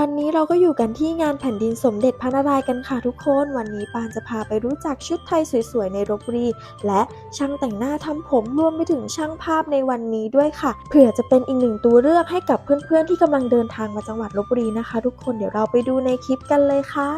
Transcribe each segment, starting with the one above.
วันนี้เราก็อยู่กันที่งานแผ่นดินสมเด็จพระนารายณ์กันค่ะทุกคน วันนี้ปานจะพาไปรู้จักชุดไทยสวยๆในลบบุรี และช่างแต่งหน้าทำผมรวมไปถึงช่างภาพในวันนี้ด้วยค่ะ เผื่อจะเป็นอีกหนึ่งตัวเลือกให้กับเพื่อนๆที่กำลังเดินทางมาจังหวัดลบบุรีนะคะ ทุกคนเดี๋ยวเราไปดูในคลิปกันเลยค่ะ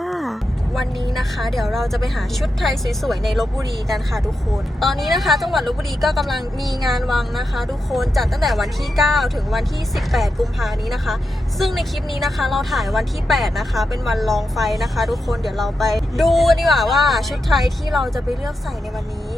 วันนี้นะคะ เดี๋ยวเราจะไปหาชุดไทยสวยๆในลบบุรีกันค่ะทุกคน ตอนนี้นะคะ จังหวัดลบบุรีก็กำลังมีงานวังนะคะ ทุกคนจัดตั้งแต่วันที่ 9 ถึงวันที่ 18 กุมภานี้นะคะ ซึ่งในคลิปนี้นะคะเราถ่ายวันที่ 8 นะคะ เป็นวันลองไฟนะคะ ทุกคนเดี๋ยวเราไปดูกันดีกว่าว่าชุดไทยที่เราจะไปเลือกใส่ในวันนี้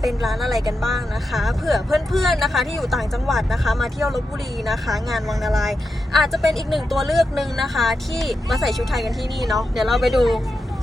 เป็นร้านอะไรกันบ้างนะคะ เผื่อเพื่อนๆนะคะ ที่อยู่ต่างจังหวัดนะคะ มาเที่ยวลบบุรีนะคะ งานวังนารายอาจจะเป็นอีกหนึ่งตัวเลือกหนึ่งนะคะ ที่มาใส่ชุดไทยกันที่นี่เนาะเดี๋ยวเราไปดู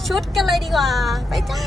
ชุดกันเลยดีกว่า ไปจ้า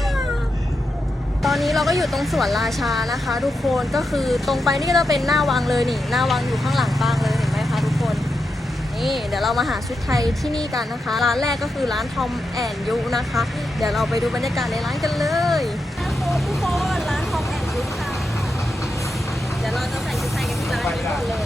ตอนนี้เราก็อยู่ตรงสวนราชานะคะ ทุกคนก็คือตรงไปนี่ก็จะเป็นหน้าวังเลยนี่ หน้าวังอยู่ข้างหลังปางเลยเห็นไหมคะทุกคน นี่เดี๋ยวเรามาหาชุดไทยที่นี่กันนะคะ ร้านแรกก็คือร้านทอมแอนยูนะคะ เดี๋ยวเราไปดูบรรยากาศในร้านกันเลยทุกคนร้านทอมแอนยูค่ะเดี๋ยวเราจะใส่ชุดไทยกันที่ร้านนี้ก่อนเลย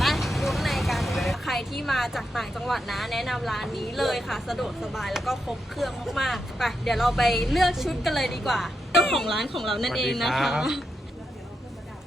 ไปดูข้างในกันใครที่มาจากต่างจังหวัดนะ แนะนำร้านนี้เลยค่ะสะดวกสบายแล้วก็ครบเครื่องมากๆไปเดี๋ยวเราไปเลือกชุดกันเลยดีกว่าเจ้าของร้านของเรานั่นเองนะคะ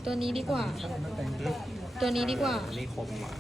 ตัวนี้ดีกว่า ตัวนี้ดีกว่าอันนี้คมกว่า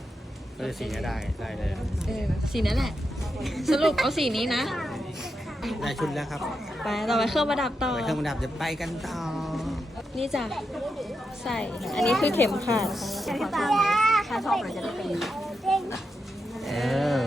ก็จะสีเนี้ยได้ได้เลย เออสีนั้นแหละ สรุปเอาสีนี้นะ ได้ชุดแล้วครับไปต่อไปเครื่องประดับต่อ ไปเครื่องประดับเดี๋ยวไปกันต่อนี่จ้ะใส่ อันนี้คือเข็มขัด เออ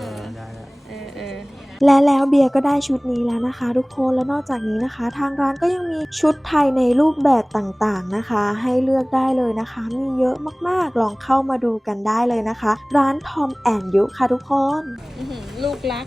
และแล้วเบียร์ก็ได้ชุดนี้แล้วนะคะ ทุกคนและนอกจากนี้นะคะ ทางร้านก็ยังมีชุดไทยในรูปแบบต่างๆนะคะ ให้เลือกได้เลยนะคะ มีเยอะมากๆลองเข้ามาดูกันได้เลยนะคะ ร้านทอมแอนยุค่ะทุกคนอื้อหือลูกรัก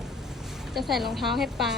จะใส่รองเท้าให้ป๊า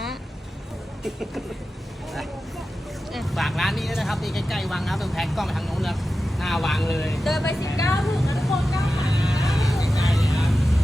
ฝากร้านนี้ด้วยนะครับนี่ใกล้ๆวังนะครับตรงแพนกล้องไปทางนู้นนะครับหน้าวังเลย เดินไป 19ถึงนะทุกคนก้าวขา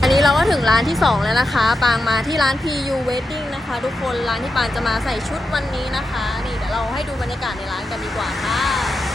อันนี้เราก็ถึงร้านที่ 2 แล้วนะคะ ปางมาที่ร้าน PU Wedding นะคะ ทุกคนร้านที่ปางจะมาใส่ชุดวันนี้นะคะ นี่เดี๋ยวเราให้ดูบรรยากาศในร้านกันดีกว่าค่ะ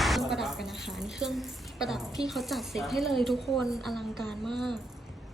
เครื่องประดับกันนะคะนี่เครื่องประดับที่เขาจัดเสร็จให้เลยทุกคนอลังการมาก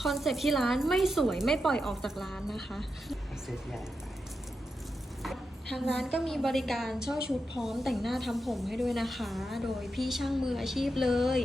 คอนเซ็ปต์ที่ร้านไม่สวยไม่ปล่อยออกจากร้านนะคะเซตใหญ่ทางร้านก็มีบริการเช่าชุดพร้อมแต่งหน้าทำผมให้ด้วยนะคะ โดยพี่ช่างมืออาชีพเลย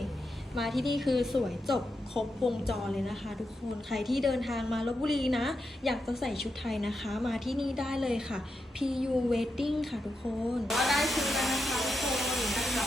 มาที่นี่คือสวยจบครบวงจรเลยนะคะ ทุกคนใครที่เดินทางมาลบบุรีนะ อยากจะใส่ชุดไทยนะคะ มาที่นี่ได้เลยค่ะ PU Wedding ค่ะทุกคนก็ได้ชุดแล้วนะคะทุกคน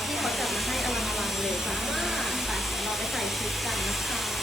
ที่เขาจัดมาให้อลังๆเลยค่ะแต่เราไปใส่ชุดกันนะคะ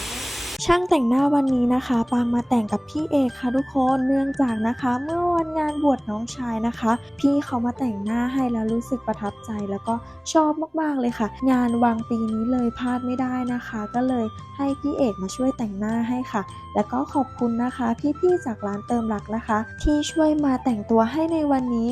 ช่างแต่งหน้าวันนี้นะคะ ปางมาแต่งกับพี่เอกค่ะทุกคนเนื่องจากนะคะ เมื่อวันงานบวชน้องชายนะคะ พี่เขามาแต่งหน้าให้แล้วรู้สึกประทับใจแล้วก็ชอบมากๆเลยค่ะ งานวางปีนี้เลยพลาดไม่ได้นะคะ ก็เลยให้พี่เอกมาช่วยแต่งหน้าให้ค่ะ แล้วก็ขอบคุณนะคะพี่ๆจากร้านเติมรักนะคะ ที่ช่วยมาแต่งตัวให้ในวันนี้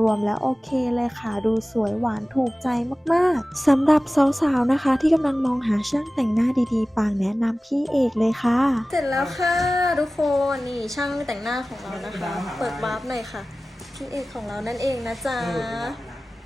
รวมๆแล้วโอเคเลยค่ะ ดูสวยหวานถูกใจมากๆสำหรับสาวๆนะคะ ที่กำลังมองหาช่างแต่งหน้าดีๆ ปางแนะนำพี่เอกเลยค่ะ เสร็จแล้วค่ะทุกคนนี่ช่างแต่งหน้าของเรานะคะ เปิดวาร์ปหน่อยค่ะพี่เอกของเรานั่นเองนะจ๊ะ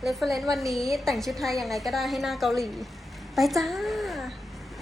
เรฟเฟรนซ์วันนี้แต่งชุดไทยยังไงก็ได้ให้หน้าเกาหลี ไปจ้า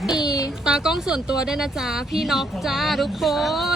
มีตากล้องส่วนตัวด้วยนะจ๊ะ พี่น็อกจ้าทุกค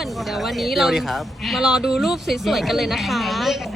น เดี๋ยววันนี้เราสวัสดีครับ มารอดูรูปสวยๆกันเลยนะคะ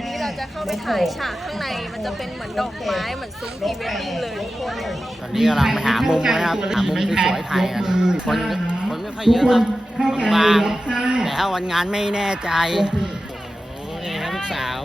นี่เราจะเข้าไปถ่ายฉากข้างในมันจะเป็นเหมือนดอกไม้เหมือนซุ้มพรีเวดดิ้งเลยทุกคนตอนนี้กำลังไปหามุมนะครับ หามุมที่สวยถ่ายกันคนคนไม่ค่อยเยอะครับบางๆแต่ถ้าวันงานไม่แน่ใจโอ้โหนี่ครับลูกสาว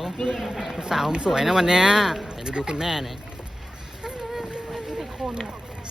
ลูกสาวผมสวยนะวันเนี้ยเดี๋ยวดูดูคุณแม่หน่อย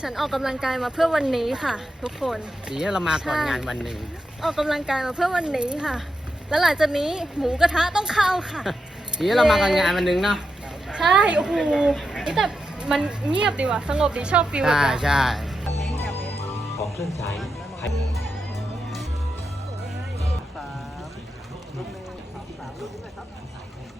ฉันออกกำลังกายมาเพื่อวันนี้ค่ะ ทุกคนดีที่เรามาก่อนใช่งานวันหนึ่งออกกำลังกายมาเพื่อวันนี้ค่ะ แล้วหลังจากนี้หมูกระทะต้องเข้าค่ะ ดีที่เรามาก่อนงานวันหนึ่งเนาะใช่โอ้โหนี่แต่มันเงียบดีว่ะสงบดีชอบฟิลแบบใช่นี้ใช่ของเครื่องใช้ภาย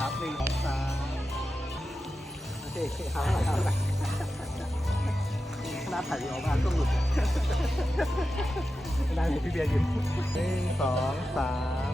ครับหนึ่งสองสาม โอเคครับครับหน้าถ่ายวีดีโอมาต้องหลุดได้เลยพี่เบียร์หยุดหนึ่งสองสาม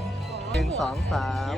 หนึ่งสองสาม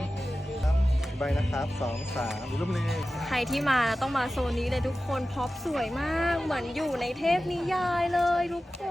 ใบนะครับสองสามรูปหนึงใครที่มาต้องมาโซนนี้เลยทุกคนพร็อพสวยมาก เหมือนอยู่ในเทพนิยายเลยทุกค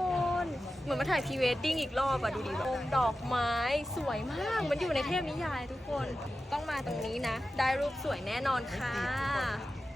น เหมือนมาถ่ายพรีเวดดิ้งอีกรอบอะดูดิแบบดอกไม้สวยมากมันอยู่ในเทพนิยายทุกคน ต้องมาตรงนี้นะ ได้รูปสวยแน่นอนค่ะ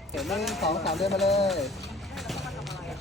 เดี๋ยวหนึ่งสองสามเดินมาเลย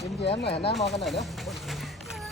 ยิ้มแย้มหน่อยหันหน้ามองกันหน่อยเด้อ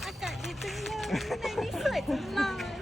อากาศดีจังเลยในนี้สวยจังเลย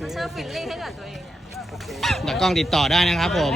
มาเชื่อฟิลลิ่งให้กับตัวเองอะเดี๋ยวกล้องติดต่อได้นะครับผม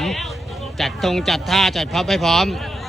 จัดทงจัดท่าจัดพร็อพให้พร้อม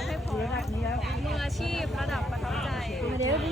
ให้พร้อม มืออาชีพระดับประทับใจ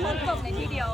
ครบจบในที่เดียว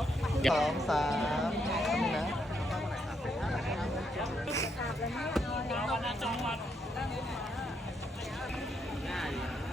สองสามแป๊บนึงนะ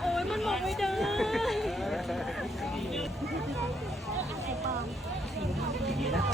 โอ้ยมันมองไม่ได้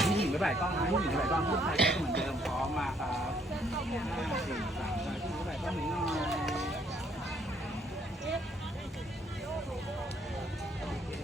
พี่หญิงไปบ่ายกล้องนะพี่หญิงไปบ่ายกล้องผู้ชายก็เหมือนเดิมพร้อมมาครับห้าสี่สามสองพี่หญิงไปบ่ายกล้องหนึ่งหน่อย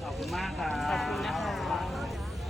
ขอบคุณมากครับขอบคุณนะครับ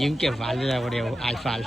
ยิ้มเก็บฟันเลยโมเดลอายฟัน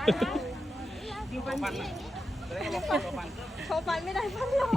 โชว์ฟันไม่ได้ฟันหรอ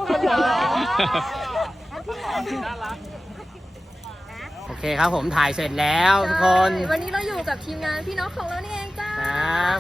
โอเคครับผมถ่ายเสร็จแล้วทุกคน วันนี้เราอยู่กับทีมงานพี่น้องของเรานี่เองจ้าครับ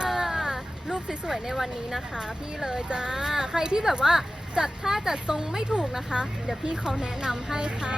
รูปสวยๆในวันนี้นะคะ พี่เลยจ้า ใครที่แบบว่า จัดท่าจัดทรงไม่ถูกนะคะ เดี๋ยวพี่เขาแนะนำให้ค่ะ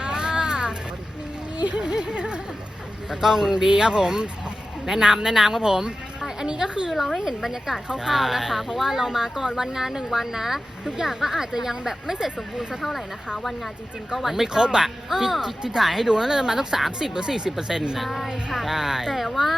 นี่แต่กล้องดีครับผม แนะนำแนะนำครับผม ช่อันนี้ก็คือเราให้เห็นบรรยากาศคร่าวๆนะคะ ใช่ เพราะว่าเรามาก่อนวันงานหนึ่งวันนะ ทุกอย่างก็อาจจะยังแบบไม่เสร็จสมบูรณ์สักเท่าไหร่นะคะ วันงานจริง ๆ ก็วันยังไม่ครบอะเอที่อที่ที่ถ่ายให้ดูน่าจะประมาณสักสามสิบหรือสี่สิบเปอร์เซ็นต์นะ ใช่ค่ะ ใช่ แต่ว่า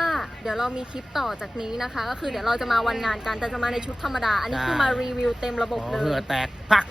เดี๋ยวเรามีคลิปต่อจากนี้นะคะ ก็คือเดี๋ยวเราจะมาวันงานกันแต่จะมาในชุดธรรมดา อันนี้คือมารีวิวเต็มระบบอ๋อเลเหงื่อยแตกพัก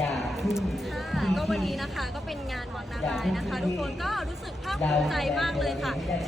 ค่ะก็วันนี้นะคะก็เป็นงานวังนารายณ์นะคะ ทุกคนก็รู้สึกภาคภูมิใจมากเลยค่ะที่จัง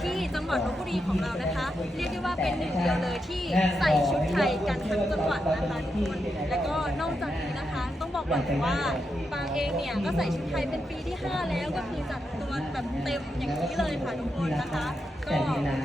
หวัดลบบุรีของเรานะคะ เรียกได้ว่าเป็นหนึ่งเดียวเลยที่ใส่ชุดไทยกันทั้งจังหวัดนะคะทุกคน และก็นอกจากนี้นะคะต้อง บอกว่าปางเองเนี่ยก็ใส่ชุดไทยเป็นปีที่ 5 แล้วก็คือจัดตัวแบบเต็มอย่างนี้เลยค่ะทุกคนนะคะ ก็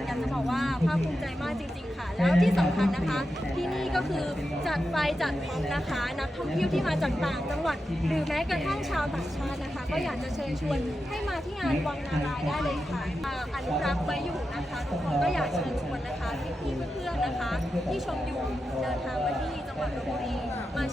อยากจะบอกว่าภาคภูมิใจมากจริง ๆ ค่ะ แล้วที่สำคัญนะคะ ที่นี่ก็คือจัดไฟจัดพร้อมนะคะ นักท่องเที่ยวที่มาจากต่างจังหวัด หรือแม้กระทั่งชาวต่างชาตินะคะ ก็อยากจะเชิญชวนให้มาที่งานวังนารายได้เลยค่ะอนุรักษ์ไว้อยู่นะคะทุกคนก็อยากเชิญชวนนะคะพี่ๆเพื่อนๆนะคะ ที่ชมอยู่เดินทางมาที่จังหวัดลบบุรี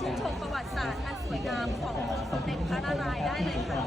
ชื่นชมประวัติศาสตร์อันสวยงามขององค์สมเด็จพระนารายณ์ได้เลยค่ะ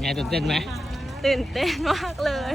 ไงตื่นเต้นไหมตื่นเต้นมากเลย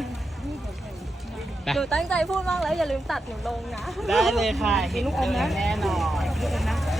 ไปหนูตั้งใจพูดมากแล้วอย่าลืมตัดหนูลงนะ ได้เลยค่ะกินลูกอมนะแน่นอน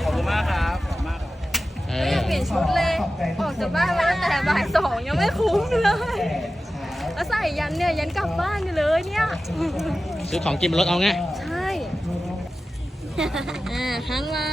ขอบคุณมากครับขอบคุณมากครับเอไม่ออยากเปลี่ยนชุดเลย ออกจากบ้านมาตั้งแต่บ่ายสองยังไม่คุ้มเลย แล้วใส่ยันเนี่ยยันกลับบ้านอยู่เลยเนี่ย ซื้อของกินบนรถเอาไง ใช่ อ่าค้างไว้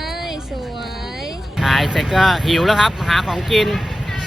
สวยถ่ายเสร็จก็หิวแล้วครับ หาของกิน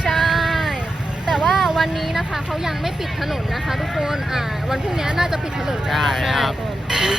ใช่ แต่ว่าวันนี้นะคะเขายังไม่ปิดถนนนะคะ ทุกคน อ่า วันพรุ่งนี้น่าจะปิดถนนแล้วใช่ครับ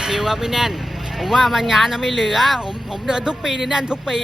ชิวๆครับพี่แน่น ผมว่ามันงานจะไม่เหลือ ผมผมเดินทุกปีนี่แน่นทุกปี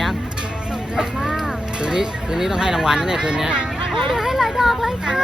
ยังสนใจมากคืนนี้คืนนี้ต้องให้รางวัลนะเนี่ยคืนเนี้ยโอ้ยเดี๋ยวให้หลายดอกเลยค่ะ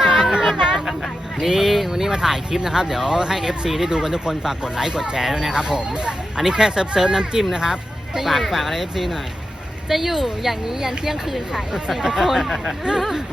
นี่วันนี้มาถ่ายคลิปนะครับ เดี๋ยวให้ FC ได้ดูกันทุกคนฝากกดไลค์กดแชร์ด้วยนะครับผมอันนี้แค่เซิร์ฟเซิร์ฟน้ำจิ้มนะครับฝากฝากอะไร FC หน่อยจะอยู่อย่างนี้ยันเที่ยงคืนค่ะสี่ทุกคน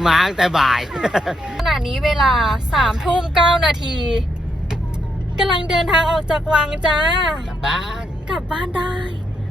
มาตั้งแต่บ่าย ขณะนี้เวลาสามทุ่มเก้านาทีกำลังเดินทางออกจากวังจ้า กลับบ้าน กลับบ้านได้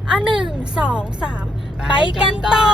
อะหนึ่งสองสาม ไปไปกันต่อ